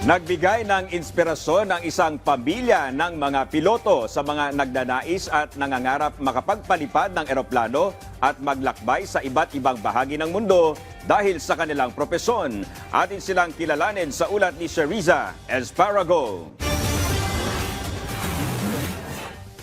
Nagbigay ng inspirasyon ang isang pamilya ng mga piloto sa mga nagnanais at nangangarap makapagpalipad ng eroplano at maglakbay sa iba't ibang bahagi ng mundo dahil sa kanilang propesyon. Atin silang kilalanin sa ulat ni Shariza Esparago.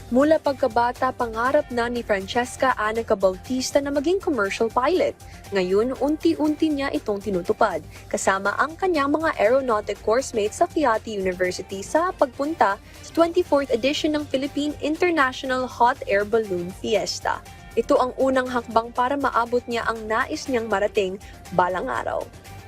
Mula pagkabata, pangarap na ni Francesca Anica Bautista na maging commercial pilot. Ngayon, unti-unti niya itong tinutupad, kasama ang kanyang mga aeronautic course mates sa Fiati University sa pagpunta sa 24th edition ng Philippine International Hot Air Balloon Fiesta. Ito ang unang hakbang para maabot niya ang nais niyang marating balang araw.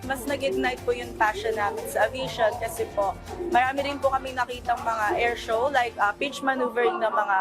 Mas nag-ignite po yung passion namin sa aviation kasi po marami rin po kami nakitang mga air show like uh, pitch maneuvering ng mga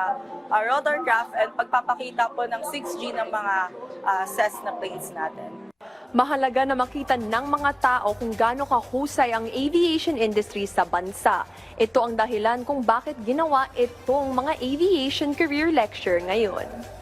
uh, rotorcraft and pagpapakita po ng 6G ng mga uh, Cessna planes natin. Mahalaga na makita ng mga tao kung gaano kahusay ang aviation industry sa bansa. Ito ang dahilan kung bakit ginawa itong mga aviation career lecture ngayon.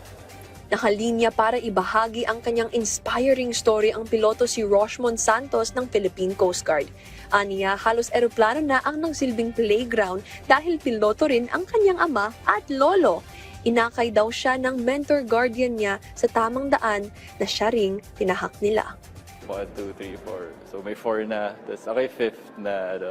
Nakalinya para ibahagi ang kanyang inspiring story ang piloto si Roshmon Santos ng Philippine Coast Guard. Aniya, halos eroplano na ang nagsilbing playground dahil piloto rin ang kanyang ama at lolo. Inakay daw siya ng mentor guardian niya sa tamang daan na siya ring tinahak nila. 1, 2, 3, 4. So may 4 na. Tapos ako yung fifth na, ano,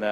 na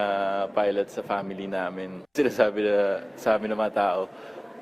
pilot sa family namin. Sinasabi na sa amin ng mga tao,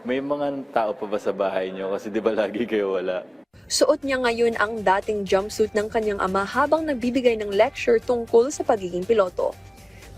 may mga tao pa ba sa bahay niyo? Kasi di ba lagi kayo wala? Suot niya ngayon ang dating jumpsuit ng kanyang ama habang nagbibigay ng lecture tungkol sa pagiging piloto.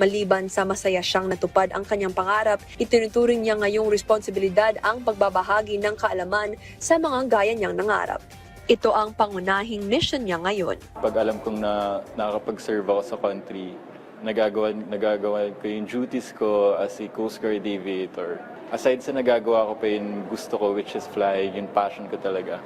Maliban sa masaya siyang natupad ang kanyang pangarap, itinuturing niya ngayong responsibilidad ang pagbabahagi ng kaalaman sa mga gaya niyang nangarap. Ito ang pangunahing mission niya ngayon. Pag alam kong na nakakapag-serve ako sa country, nagagawa, nagagawa ko yung duties ko as a Coast Guard aviator. Aside sa nagagawa ko pa yung gusto ko, which is flying, yung passion ko talaga.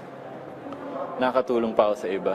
Nakatulong pa ako sa iba.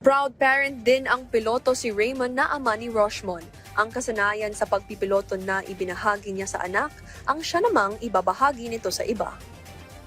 Proud parent din ang piloto si Raymond na ama ni Roshmon. Ang kasanayan sa pagpipiloto na ibinahagi niya sa anak, ang siya namang ibabahagi nito sa iba.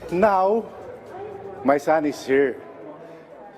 Now, my son is here.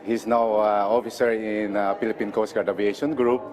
He's now uh, officer in uh, Philippine Coast Guard Aviation Group,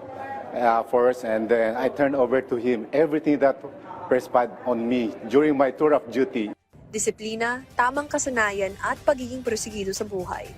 uh, Force, and then I turn over to him everything that transpired on me during my tour of duty. Disiplina, tamang kasanayan at pagiging prosigido sa buhay.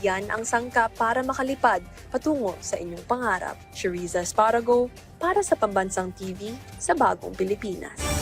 Yan ang sangkap para makalipad patungo sa inyong pangarap. Shariza Esparago para sa Pambansang TV sa Bagong Pilipinas.